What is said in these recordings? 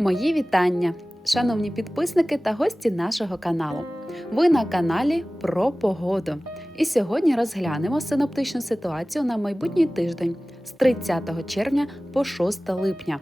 Мої вітання, шановні підписники та гості нашого каналу. Ви на каналі про погоду. І сьогодні розглянемо синоптичну ситуацію на майбутній тиждень з 30 червня по 6 липня.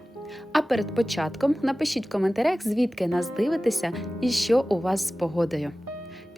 А перед початком напишіть в коментарях, звідки нас дивитеся і що у вас з погодою.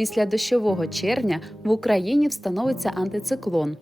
Після дощового червня в Україні встановиться антициклон.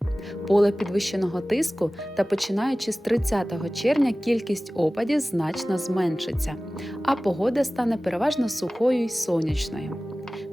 Поле підвищеного тиску та починаючи з 30 червня кількість опадів значно зменшиться, а погода стане переважно сухою й сонячною.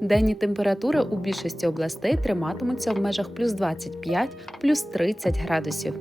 Денні температури у більшості областей триматимуться в межах плюс 25 плюс 30 градусів.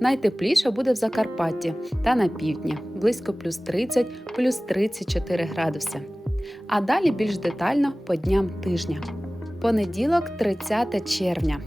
Найтепліше буде в Закарпатті та на півдні близько плюс 30 плюс 34 градуси. А далі більш детально по дням тижня. Понеділок, 30 червня.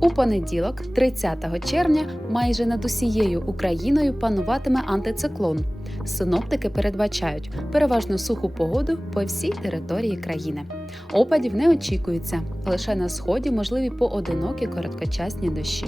У понеділок, 30 червня, майже над усією Україною пануватиме антициклон. Синоптики передбачають переважно суху погоду по всій території країни. Опадів не очікується, лише на сході можливі поодинокі короткочасні дощі.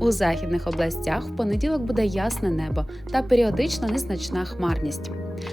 У західних областях в понеділок буде ясне небо та періодично незначна хмарність.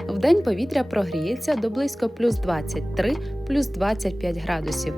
Вдень повітря прогріється до близько плюс 23 плюс 25 градусів.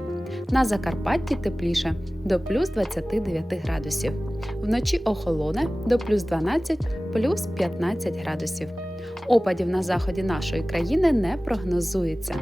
На Закарпатті тепліше до плюс 29 градусів. Вночі охолоне до плюс 12 плюс 15 градусів. Опадів на заході нашої країни не прогнозується.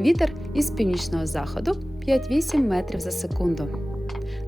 Вітер із північного заходу 5-8 метрів за секунду.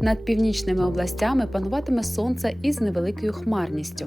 Над північними областями пануватиме сонце із невеликою хмарністю.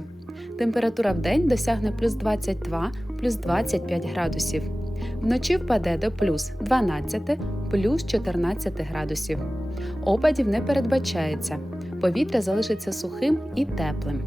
Температура в день досягне плюс 22 плюс 25 градусів. Вночі впаде до плюс 12 плюс 14 градусів. Опадів не передбачається. Повітря залишиться сухим і теплим.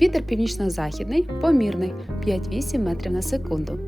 Вітер північно-західний помірний 5-8 метрів на секунду,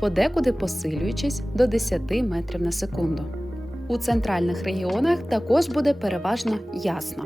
подекуди посилюючись до 10 метрів на секунду. У центральних регіонах також буде переважно ясно.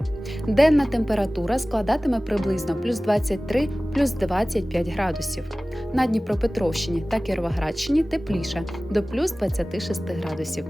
Денна температура складатиме приблизно плюс 23 плюс 25 градусів. На Дніпропетровщині та Кіровоградщині тепліше до плюс 26 градусів.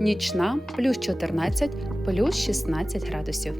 Нічна плюс 14 плюс 16 градусів.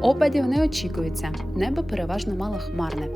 Опадів не очікується, небо переважно малохмарне.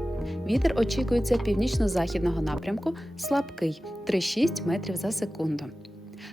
Вітер очікується північно-західного напрямку слабкий 3-6 метрів за секунду.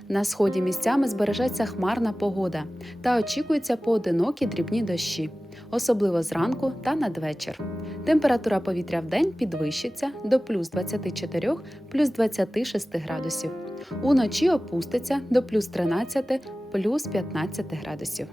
На сході місцями збережеться хмарна погода та очікуються поодинокі дрібні дощі, особливо зранку та надвечір. Температура повітря в день підвищиться до плюс 24 плюс 26 градусів. Уночі опуститься до плюс 13 плюс 15 градусів.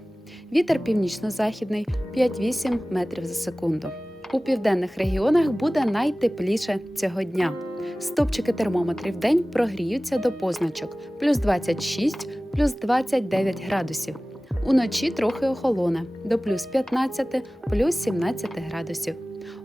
Вітер північно-західний 5-8 метрів за секунду. У південних регіонах буде найтепліше цього дня. Стопчики термометрів в день прогріються до позначок плюс 26, плюс 29 градусів. Уночі трохи охолоне до плюс 15, плюс 17 градусів.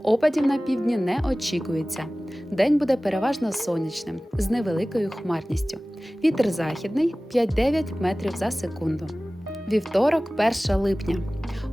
Опадів на півдні не очікується. День буде переважно сонячним, з невеликою хмарністю. Вітер західний 5-9 метрів за секунду. Вівторок, 1 липня.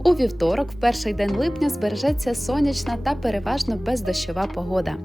У вівторок, в перший день липня, збережеться сонячна та переважно бездощова погода.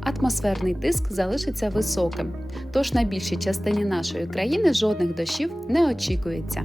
Атмосферний тиск залишиться високим, тож на більшій частині нашої країни жодних дощів не очікується.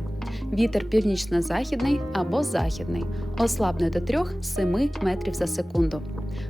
Вітер північно-західний або західний, ослабне до 3-7 метрів за секунду.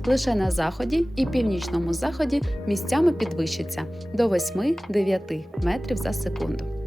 Лише на заході і північному заході місцями підвищиться до 8-9 метрів за секунду.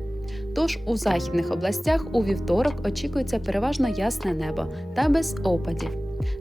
Тож у західних областях у вівторок очікується переважно ясне небо та без опадів.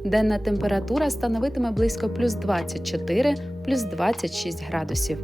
Денна температура становитиме близько плюс 24 плюс 26 градусів.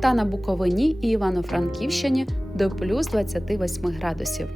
Та на Буковині і Івано-Франківщині до плюс 28 градусів.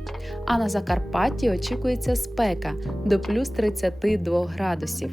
А на Закарпатті очікується спека до плюс 32 градусів.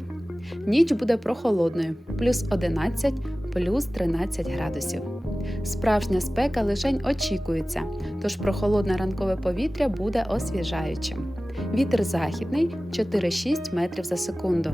Ніч буде прохолодною плюс 11 плюс 13 градусів. Справжня спека лишень очікується, тож прохолодне ранкове повітря буде освіжаючим. Вітер західний 4-6 метрів за секунду.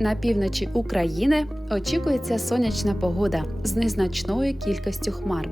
На півночі України очікується сонячна погода з незначною кількістю хмар.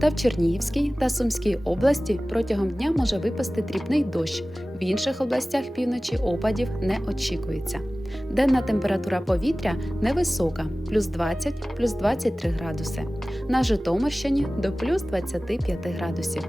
Та в Чернігівській та Сумській області протягом дня може випасти дрібний дощ. В інших областях півночі опадів не очікується. Денна температура повітря невисока, плюс 20 плюс 23 градуси. На Житомирщині до плюс 25 градусів.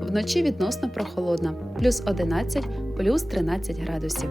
Вночі відносно прохолодно, плюс 11 плюс 13 градусів.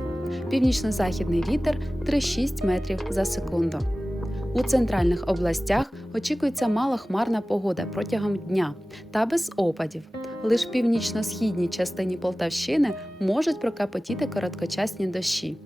Північно-західний вітер 3-6 метрів за секунду. У центральних областях очікується малохмарна погода протягом дня та без опадів. Лиш в північно-східній частині Полтавщини можуть прокапотіти короткочасні дощі.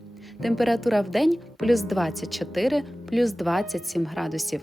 Температура в день плюс 24, плюс 27 градусів.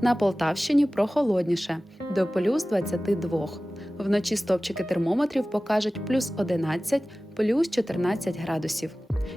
На Полтавщині прохолодніше до плюс 22. Вночі стопчики термометрів покажуть плюс 11, плюс 14 градусів.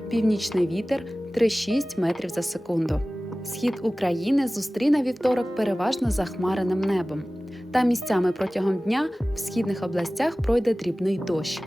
Північний вітер 3-6 метрів за секунду. Схід України зустріне вівторок переважно захмареним небом. Та місцями протягом дня в східних областях пройде дрібний дощ.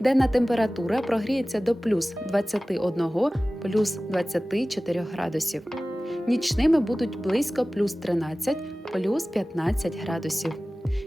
Денна температура прогріється до плюс 21, плюс 24 градусів. Нічними будуть близько плюс 13, плюс 15 градусів.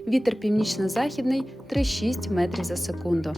Вітер північно-західний 3-6 метрів за секунду.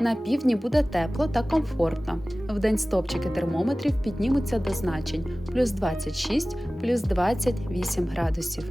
На півдні буде тепло та комфортно. Вдень стопчики термометрів піднімуться до значень плюс 26, плюс 28 градусів.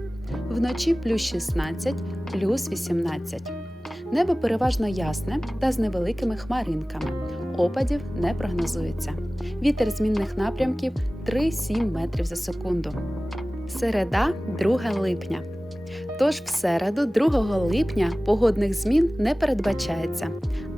Вночі плюс 16, плюс 18. Небо переважно ясне та з невеликими хмаринками. Опадів не прогнозується. Вітер змінних напрямків 3-7 метрів за секунду. Середа 2 липня. Тож в середу, 2 липня, погодних змін не передбачається.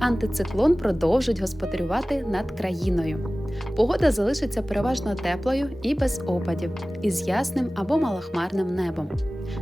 Антициклон продовжить господарювати над країною. Погода залишиться переважно теплою і без опадів, із ясним або малохмарним небом.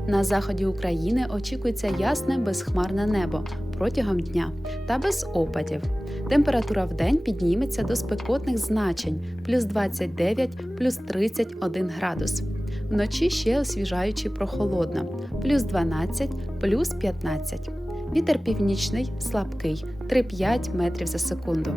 На заході України очікується ясне безхмарне небо протягом дня та без опадів. Температура в день підніметься до спекотних значень плюс 29, плюс 31 градус. Вночі ще освіжаючи прохолодно плюс 12, плюс 15. Вітер північний слабкий 3-5 метрів за секунду.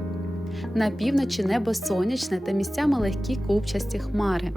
На півночі небо сонячне та місцями легкі купчасті хмари.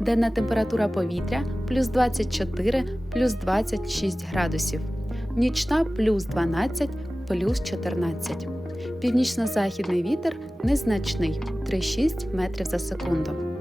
Денна температура повітря плюс 24 плюс 26 градусів. Нічна плюс 12 плюс 14. Північно-західний вітер незначний 3-6 метрів за секунду.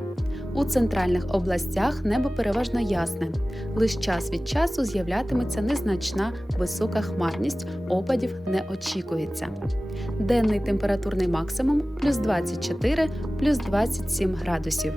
У центральних областях небо переважно ясне. Лиш час від часу з'являтиметься незначна висока хмарність, опадів не очікується. Денний температурний максимум плюс 24 плюс 27 градусів.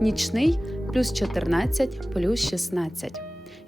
Нічний плюс 14 плюс 16.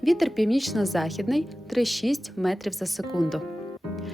Вітер північно-західний 3-6 метрів за секунду.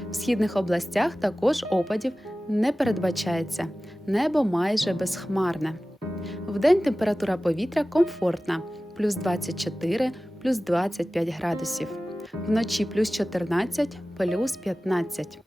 В східних областях також опадів не передбачається. Небо майже безхмарне. Вдень температура повітря комфортна плюс 24, плюс 25 градусів. Вночі плюс 14, плюс 15.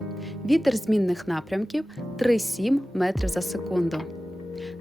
Вітер змінних напрямків 3-7 метрів за секунду.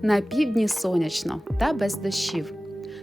На півдні сонячно та без дощів.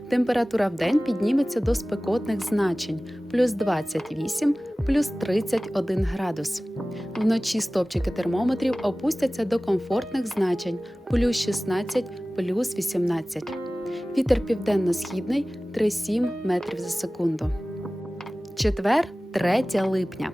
Температура в день підніметься до спекотних значень плюс 28, плюс 31 градус. Вночі стопчики термометрів опустяться до комфортних значень плюс 16, плюс 18. Вітер південно-східний 3-7 метрів за секунду. Четвер 3 липня.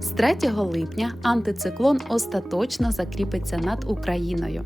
З 3 липня антициклон остаточно закріпиться над Україною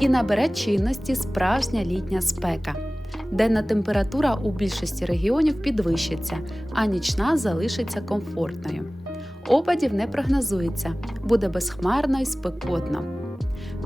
і набере чинності справжня літня спека. Денна температура у більшості регіонів підвищиться, а нічна залишиться комфортною. Опадів не прогнозується, буде безхмарно і спекотно.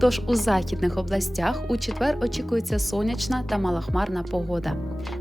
Тож у західних областях у четвер очікується сонячна та малохмарна погода.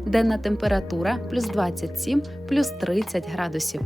Денна температура плюс 27 плюс 30 градусів.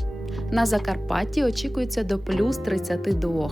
На Закарпатті очікується до плюс 32,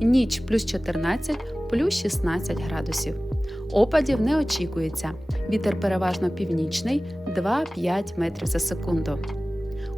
ніч плюс 14 плюс 16 градусів. Опадів не очікується. Вітер переважно північний 2-5 метрів за секунду.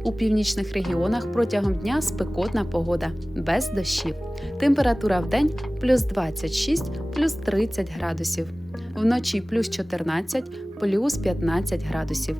У північних регіонах протягом дня спекотна погода без дощів. Температура в день плюс 26 плюс 30 градусів. Вночі плюс 14 плюс 15 градусів.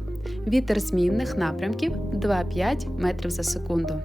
Вітер змінних напрямків 2-5 метрів за секунду.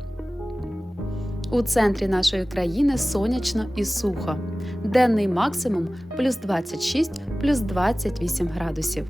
У центрі нашої країни сонячно і сухо. Денний максимум плюс 26 плюс 28 градусів.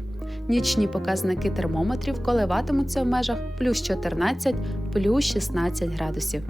Нічні показники термометрів коливатимуться в межах плюс 14 плюс 16 градусів.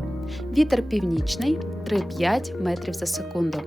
Вітер північний 3-5 метрів за секунду.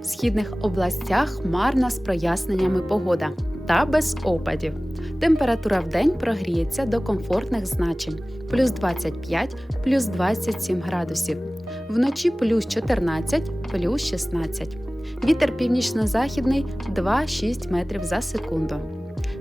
В східних областях хмарна з проясненнями погода та без опадів. Температура в день прогріється до комфортних значень плюс 25 плюс 27 градусів. Вночі плюс 14 плюс 16. Вітер північно-західний 2-6 метрів за секунду.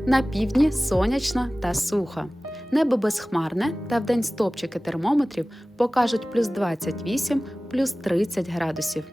На півдні сонячно та сухо. Небо безхмарне та вдень стопчики термометрів покажуть плюс 28, плюс 30 градусів.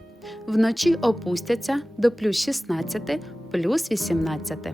Вночі опустяться до плюс 16, плюс 18.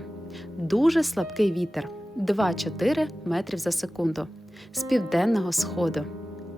Дуже слабкий вітер 2-4 метрів за секунду. З південного сходу.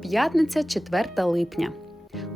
П'ятниця 4 липня.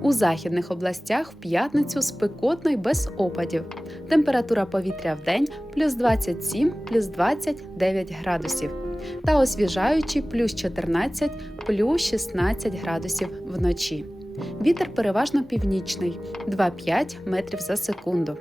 У західних областях в п'ятницю спекотно й без опадів. Температура повітря в день плюс 27, плюс 29 градусів. Та освіжаючий плюс 14, плюс 16 градусів вночі. Вітер переважно північний 2-5 метрів за секунду.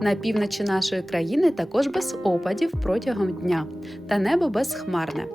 На півночі нашої країни також без опадів протягом дня, та небо безхмарне.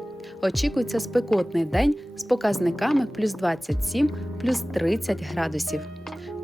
Очікується спекотний день з показниками плюс 27, плюс 30 градусів.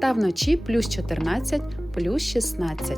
Та вночі плюс 14, плюс 16.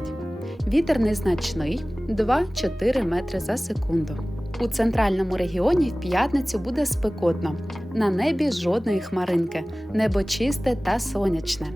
Вітер незначний 2-4 метри за секунду. У центральному регіоні в п'ятницю буде спекотно. На небі жодної хмаринки, небо чисте та сонячне.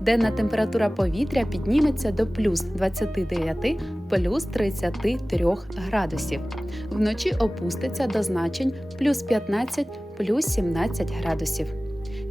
Денна температура повітря підніметься до плюс 29 плюс 33 градусів. Вночі опуститься до значень плюс 15 плюс 17 градусів.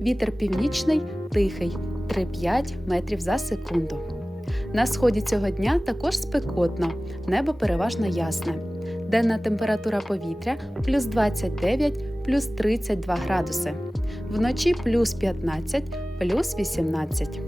Вітер північний тихий 3-5 метрів за секунду. На сході цього дня також спекотно, небо переважно ясне. Денна температура повітря плюс 29 плюс 32 градуси. Вночі плюс 15 плюс 18.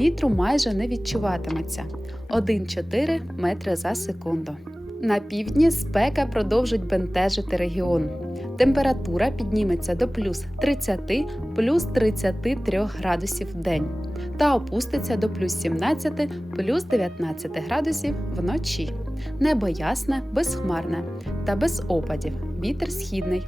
Вітру майже не відчуватиметься 1-4 метри за секунду. На півдні спека продовжить бентежити регіон. Температура підніметься до плюс 30 плюс 33 градусів в день та опуститься до плюс 17 плюс 19 градусів вночі. Небо ясне, безхмарне та без опадів. Вітер східний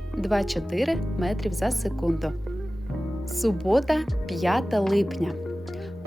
2-4 метрів за секунду. Субота, 5 липня.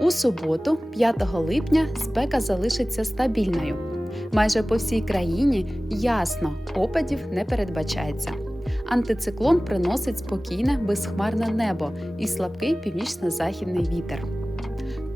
У суботу, 5 липня, спека залишиться стабільною. Майже по всій країні ясно, опадів не передбачається. Антициклон приносить спокійне, безхмарне небо і слабкий північно-західний вітер.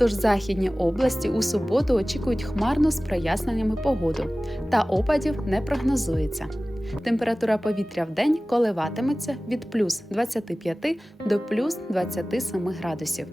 Тож західні області у суботу очікують хмарну з проясненнями погоду, та опадів не прогнозується. Температура повітря в день коливатиметься від плюс 25 до плюс 27 градусів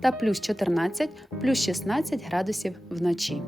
та плюс 14 плюс 16 градусів вночі.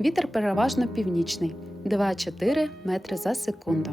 Вітер переважно північний 2-4 метри за секунду.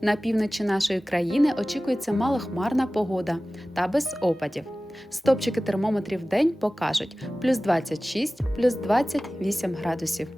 На півночі нашої країни очікується малохмарна погода та без опадів. Стопчики термометрів в день покажуть плюс 26 плюс 28 градусів.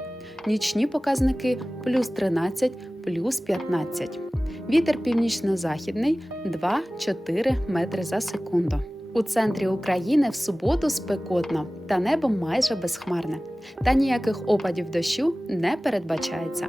Нічні показники плюс 13 плюс 15. Вітер північно-західний 2-4 метри за секунду. У центрі України в суботу спекотно та небо майже безхмарне. Та ніяких опадів дощу не передбачається.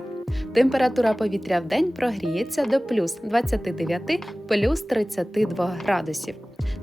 Температура повітря в день прогріється до плюс 29 плюс 32 градусів.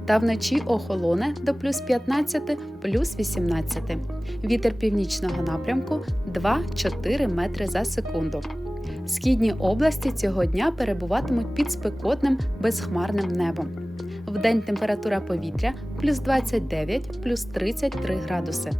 Та вночі охолоне до плюс 15 плюс 18. Вітер північного напрямку 2-4 метри за секунду. Східні області цього дня перебуватимуть під спекотним безхмарним небом. Вдень температура повітря плюс 29 плюс 33 градуси.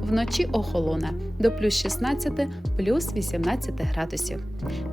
Вночі охолоне до плюс 16 плюс 18 градусів.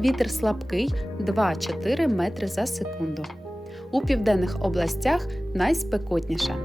Вітер слабкий 2-4 метри за секунду. У південних областях найспекотніше.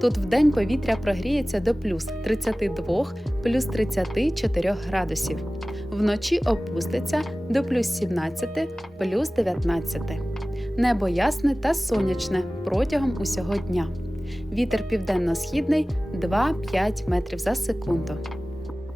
Тут вдень повітря прогріється до плюс 32 плюс 34 градусів. Вночі опуститься до плюс 17 плюс 19. Небо ясне та сонячне протягом усього дня. Вітер південно-східний 2-5 метрів за секунду.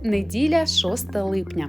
Неділя 6 липня.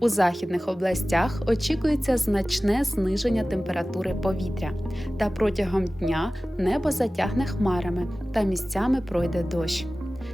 У західних областях очікується значне зниження температури повітря, та протягом дня небо затягне хмарами та місцями пройде дощ.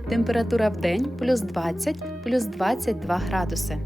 Температура в день плюс 20 плюс 22 градуси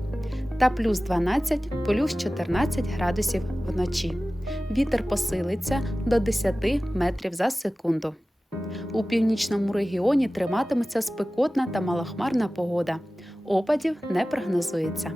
та плюс 12 плюс 14 градусів вночі. Вітер посилиться до 10 метрів за секунду. У північному регіоні триматиметься спекотна та малохмарна погода. Опадів не прогнозується.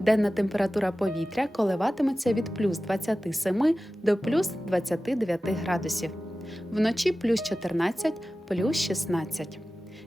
Денна температура повітря коливатиметься від плюс 27 до плюс 29 градусів. Вночі плюс 14 плюс 16.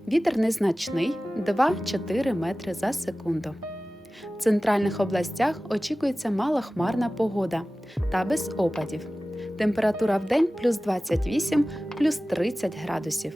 Вітер незначний 2-4 метри за секунду. В центральних областях очікується малохмарна погода та без опадів. Температура в день плюс 28, плюс 30 градусів.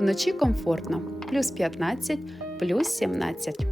Вночі комфортно плюс 15, плюс 17.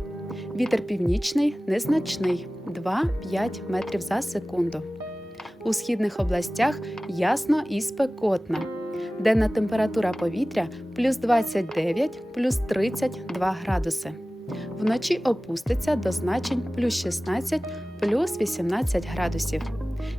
Вітер північний незначний 2-5 метрів за секунду. У східних областях ясно і спекотно. Денна температура повітря плюс 29, плюс 32 градуси. Вночі опуститься до значень плюс 16, плюс 18 градусів.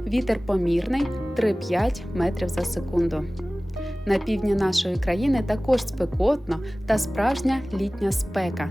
Вітер помірний 3-5 метрів за секунду. На півдні нашої країни також спекотно та справжня літня спека.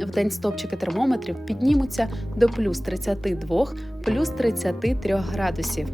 Вдень стопчики термометрів піднімуться до плюс 32, плюс 33 градусів.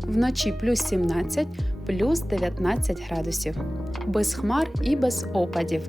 Вночі плюс 17, плюс 19 градусів. Без хмар і без опадів.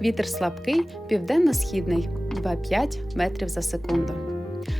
Вітер слабкий, південно-східний 2-5 метрів за секунду.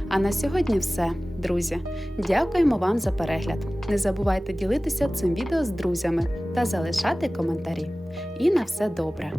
А на сьогодні все, друзі. Дякуємо вам за перегляд. Не забувайте ділитися цим відео з друзями та залишати коментарі. І на все добре!